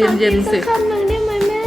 เย็นๆสิ ขอกิสักคำหนึ่งได้ไหมแม่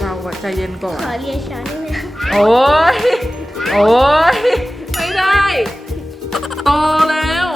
เราอะใจเย็นก่อน ขอเรียนช้อนได้ไหมโอ้ย โอ้ย ไม่ได้ โตแล้ว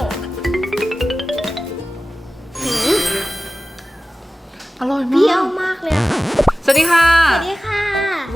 อร่อยเปรี้ยมาวก มากเลยอะค่ะสวัสดีค่ะ สวัสดีค่ะ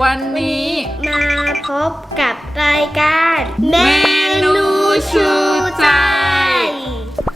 วันนี้ มาพบกับรายการ เมนูชูใจ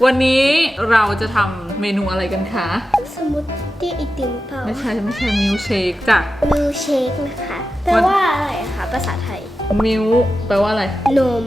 วันนี้เราจะทำเมนูอะไรกันคะ สมูทตี้ไอติมเปล่าไม่ใช่ไม่ใช่มิลเชคจ้ะ มิลเชคนะคะแปลวันว่าอะไรคะภาษาไทย มิลแปลว่าอะไร นม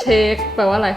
เชคแปลว่าอะไร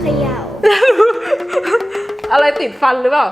เขย่าอะไรติดฟันหรือเปล่า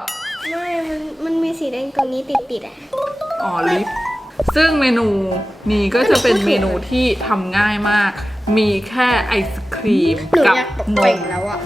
ไม่มันมันมีสีแดงตรงนี้ติดติดๆอะอ๋อลิป ซึ่งเมนูนี้ก็จะเป็นเมนูที่ทำง่ายมาก มีแค่ไอศครีมหนูกับอยากตกนแต่งม แล้วอะ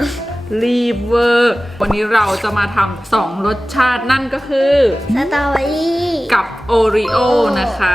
รีเวอร์วันนี้เราจะมาทำสองรสชาตินั่นก็คือ สตรอเบอรี่กับโอริโอนะคะ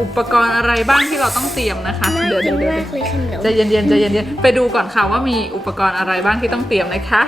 อุปกรณ์อะไรบ้างที่เราต้องเตรียมนะคะน่าเดี๋ยวกิเดี๋นยวเดี๋ยวมากเลยค่ะหนูใจเย็นๆใจเย็นๆไปดูก่อนค่ะว่ามีอุปกรณ์อะไรบ้างที่ต้องเตรียมนะคะ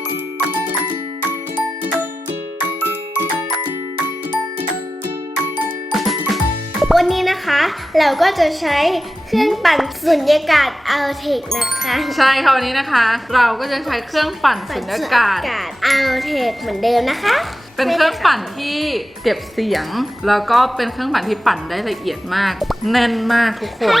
นนี้นะคะ เราก็จะใช้เครื่องปั่นสุญญากาศอัลเทคนะคะ ใช่ค่ะวันนี้นะคะ เราก็จะใช้เครื่องปั่นสุญญากาศ อัลเทคเหมือนเดิมนะคะ เป็นเครื่องปั่นที่เก็บเสียง แล้วก็เป็นเครื่องปั่นที่ปั่นได้ละเอียดมาก แน่นมากทุกคน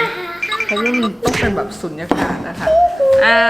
เพราะว่ามันต้องเป็นแบบสุญญากาศนะคะอ่า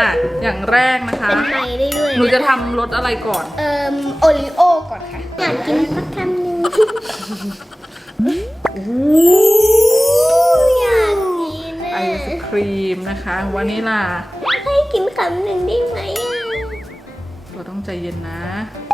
อย่างแรกนะคะเป็นไม้ได้ด้วยหนูจะทำรสอะไรก่อน เอ่อโอริโอก่อนค่ะ อยากกินสักคำหนึ่ง อยากกินไออะศครีมนะคะวานิลาให้กินคำหนึ่งได้ไหมอะเราต้องใจเย็นนะ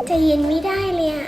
ใจเย็นไม่ได้เลยอะ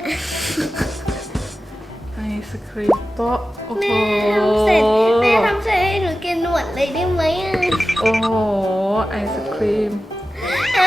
ไอศครีมโต๊ะโอ้โหแม่ทำเสร็จแม่ทำเสร็จให้หนูกินหนวดเลยได้ไหมอะโอ้โหไอศครีม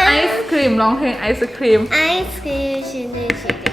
ไอศครีมร้องเพลงไอศครีม ไอศครีมชินเดชินเด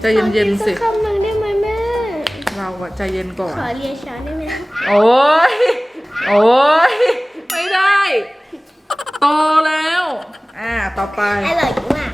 ใจเย็นๆสิ ขอกิสักคำหนึ่งได้ไหมแม่ เราอะใจเย็นก่อน ขอเรียนช้อนได้ไหมโอ้ย โอ้ย ไม่ได้ โตแล้ว อ่า ต่อไป อร่อยมาก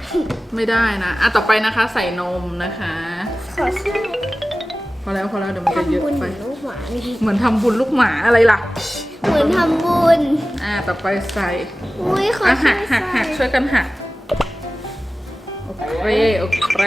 ไม่ได้นะ อะ ต่อไปนะคะ ใส่นมนะคะ ขอช่วยพอแล้วพอแล้วเดี๋ยวมันจะเยทำอะบุญเหไป มือนลูกหมานี่เหมือนทำบุญลูกหมาอะไรล่ะ เหมือนทำบุญ อ่า ต่อไปใส่ อุ้ยขออะช่หัวกยหักหักใส่ช่วยกันหัก โอเค โอเค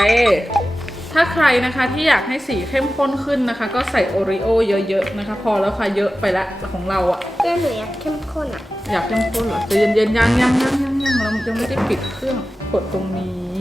ถ้าใครนะคะที่อยากให้สีเข้มข้นขึ้นนะคะ ก็ใส่โอริโอเยอะๆนะคะ พอแล้วค่ะเยอะไปละของเราอะก็หนูอยากเข้มข้นอะ อยากเข้มข้นเหรอใจะเย็นๆยังยังยังยังยังเรายังไม่ได้ปิดเครื่องกดตรงนี้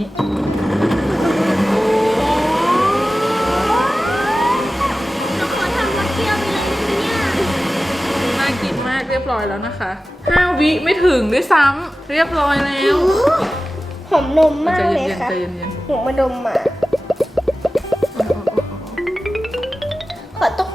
หนูขอทำมาเกี๊ยวไปเลยได้ไหมเนี่ยน่ากินมากเรียบร้อยแล้วนะคะห้าวิไม่ถึงด้วยซ้ำเรียบร้อยแล้วหอมนมมากใจเลยเย็นๆค่ะใจเย็นหนูมาดมอะ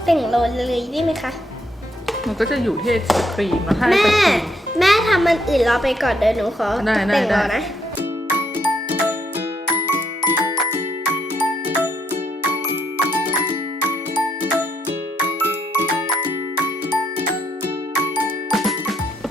แต่งโรยเลยได้ไหมคะๆมันก็จะอยู่ที่ไอศครีมแล้วถ้าไอแม่ศครีม แม่ทำมันอื่นรอไปก่อนเดี๋ยวหนูขอได้ตกแต่งได้รอได้ นะ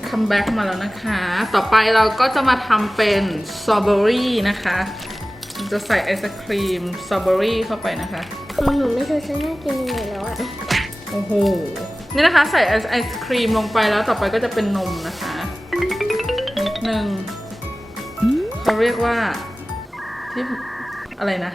คัมแบ็กมาแล้วนะคะ ต่อไปเราก็จะมาทำเป็นสตรอเบอรี่นะคะ จะใส่ไอศครีมสตรอเบอรี่เข้าไปนะคะ ของหนูไม่เคยจะน่ากินเลยแล้วอะโอ้โห นี่นะคะใส่ไอศไอศครีมลงไปแล้วต่อไปก็จะเป็นนมนะคะนิดนึงเขาเรียกว่าที่อะไรนะ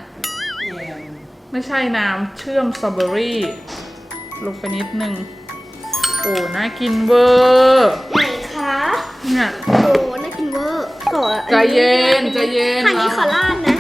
ไม่ใช่น้ำเชื่อมสตรอเบอรี่ลงไปนิดนึง โอ้ น่ากินเวอร์ไหนคะเนี่ยโอ้น่ากินเวอร์ขออัใจเย็น ใจเย็นทางนี้ขอลาดนะ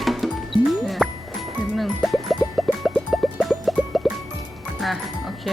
เค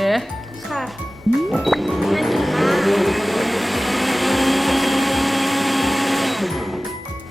ค่ะน่ากินมาก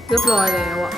เรียบร้อยแล้วอะ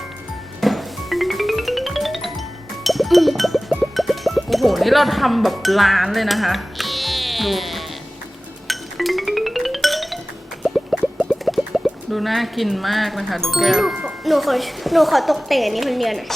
โอ้โห นี่เราทำแบบร้านเลยนะคะ ดู ดูน่ากินมากนะคะ ดูอุ๊ยแก้หวนูขอหนูขอหนูขอตกแต่งอันนี้คนเดียวหน่อย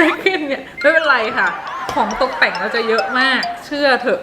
น่ากินเนี่ยไม่เป็นไรค่ะ ของตกแต่งเราจะเยอะมาก เชื่อเถอะ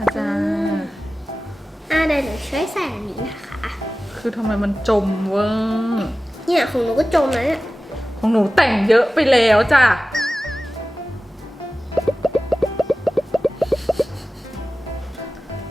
อาจารย์อ่าเดี๋ยวหนูช่วยใส่อันนี้นะคะ คือทำไมมันจมเวอร์เนี่ยของหนูก็จมแล้วเนี่ยของหนูแต่งเยอะไปแล้วจ้ะ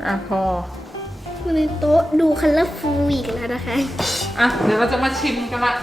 อะพอมันมีโต๊ะดูคัลเลอร์ฟูอีกแล้วนะคะ อะเดี๋ยวเราจะมาชิมกันละ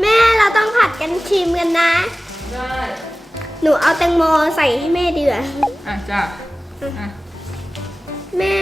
แม่เราต้องผัดกันชิมกันนะ ได้ หนูเอาแตงโมใส่ให้แม่ดีกว่าอะจ้ะอะแม่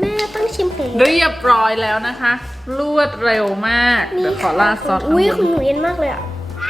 แม่ต้องชิมของหนูเรียบร้อยแล้วนะคะ รวดเร็วมาก เดี๋ยวขอราดซอสข้างอุ้ยบของนหนูเย็นมากเลยอะ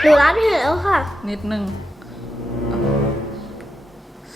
หนูราดไปแล้วค่ะ นิดนึง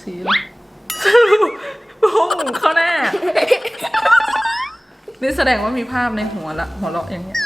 สีอะไรพุ่งเข้าหน้า นี่แสดงว่ามีภาพในหัวละ หัวเราะอย่างเงี้ย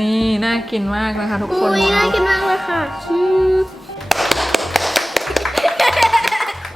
นี่ น่ากินมากนะคะทุกคน อุ้ยน่ากินมากเลยค่ะ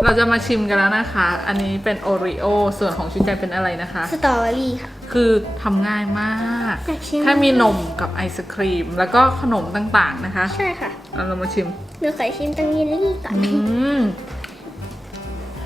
เราจะมาชิมกันแล้วนะคะ อันนี้เป็นโอริโอส่วนของชิ้นใจเป็นอะไรนะคะ สตรอเบอรี่ค่ะ คือทำง่ายมากอยากชิมแค่มีนมกับไอศครีม แล้วก็ขนมต่างๆนะคะใช่ค่ะเอาเรามาชิม หนูขอชิมตังเยลลี่ก่อนอืม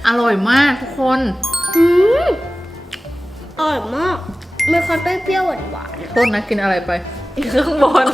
อร่อยมากทุกคน อืมอร่อยมากมีความเปรี้ยวๆหวานโทษนะกินอะไรไป ข้างบน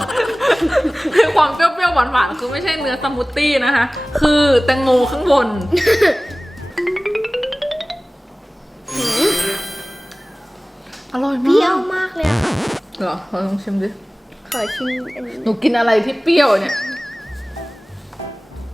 คือความเปรี้ยวๆหวานๆคือไม่ใช่เนื้อสมูทตี้นะคะ คือแตงโมข้างบน อร่อยๆเปมารี้ยวกมากเลยอะค่ะเหรอเราลองชิมดิ ขอชิมอันนี้หนูกินอะไรที่เปรี้ยวเนี่ย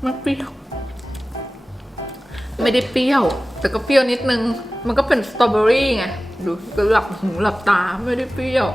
มันเปรี้ยว ไม่ได้เปรี้ยว แต่ก็เปรี้ยวนิดนึง มันก็เป็นสตรอเบอรี่ไง ดูก็หลับหูหลับตาไม่ได้เปรี้ยว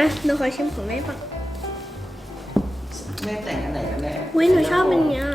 อะหนูขอชิมของแม่บ้างแม่แต่งอันไหนกันแน่อุ้ยหนูชอบอันเนี้ย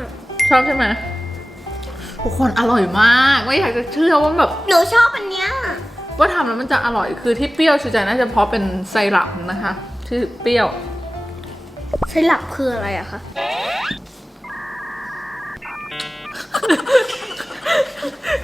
ชอบใช่ไหมทุกคนอร่อยมากไม่อยากจะเชื่อว่าแบบหนูชอบอันเนี้ยว่าทำแล้วมันจะอร่อยคือที่เปรี้ยวชูใจน่าจะเพราะเป็นไซรัปนะคะที่เปรี้ยวใช้หลับคืออะไรอะคะ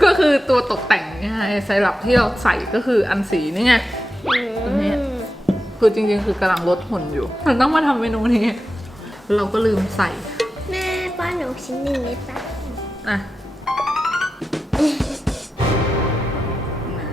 ก็คือตัวตกแต่งเนี่ยไอ้ไซรัปที่เราใส่ก็คืออันสีนี่ไงอันเนี้ย คือจริง ๆ คือกำลังลดหุ่นอยู่มันต้องมาทำเมนูนี้ เราก็ลืมใส่แม่ป้อนหนูชิ้นหนึ่งได้ปะอะนะ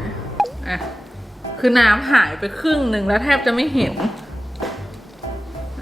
อะ คือน้ำหายไปครึ่งหนึ่งแล้วแทบจะไม่เห็น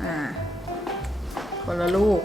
อ่า คนละลูก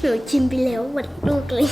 หนูชิมไปแล้วหมดลูกเลย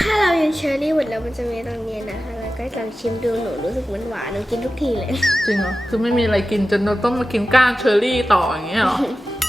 ถ้าเรายังเชอร์รี่หมดแล้วมันจะมีตรงเนี้ยนะคะ แล้วก็ลองชิมดูหนูรู้สึกมันหวานหนูกินทุกทีเลย จริงเหรอ คือไม่มีอะไรกินจนเราต้องมากินก้านเชอร์รี่ต่ออย่างเงี้ยเหรอ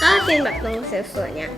ก็กินแบบตรงสวยๆเนี่ย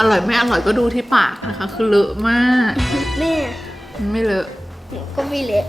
อร่อยไม่อร่อยก็ดูที่ปากนะคะ คือเลอะมาก แม่มันไม่เลอะหนูก็ไม่เละ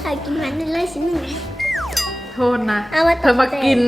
ใครกินมันเลยชิ้นหนึ่ง โทษนะ เอาไว้ตกแต่งเธอมากิน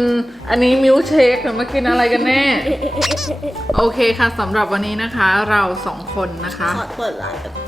อันนี้มิลค์เชคเธอมากินอะไรกันแน่ โอเคค่ะสำหรับวันนี้นะคะ เราสองคนนะคะ ขอกดไลค์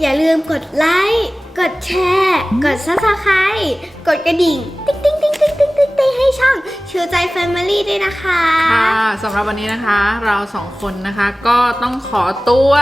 อย่าลืมกดไลค์ กดแชร์ กดซับสไครต์กดกระดิ่ง ติ๊งติ๊งติ๊งติ๊งติ๊งติ๊งติ๊งให้ช่องชูใจแฟมิลี่ด้วยนะคะ ค่ะสำหรับวันนี้นะคะ เราสองคนนะคะก็ต้องขอตัว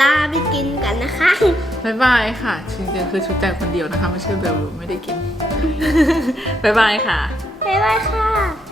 ลาไปกินกันนะคะ บ๊ายบายค่ะจริงๆคือชุดแต่คนเดียวนะคะ ไม่ใช่เบลลูไม่ได้กิน บ๊ายบายค่ะ บ๊ายบายค่ะ